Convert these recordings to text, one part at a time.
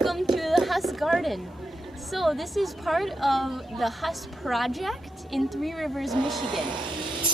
Welcome to the Huss Garden. So this is part of the Huss Project in Three Rivers, Michigan.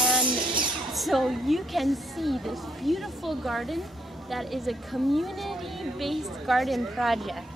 And so you can see this beautiful garden that is a community-based garden project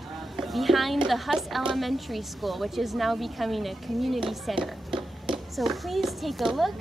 behind the Huss Elementary School, which is now becoming a community center. So please take a look.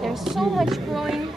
There's so much growing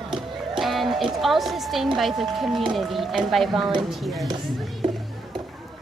and it's all sustained by the community and by volunteers.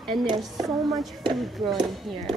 And there's so much food growing here.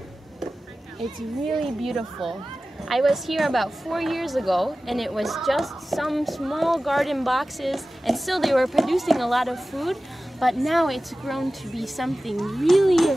It's really beautiful. I was here about four years ago and it was just some small garden boxes and still they were producing a lot of food, but now it's grown to be something really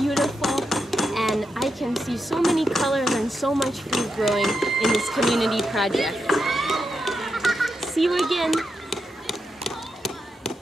beautiful and I can see so many colors and so much food growing in this community project. See you again.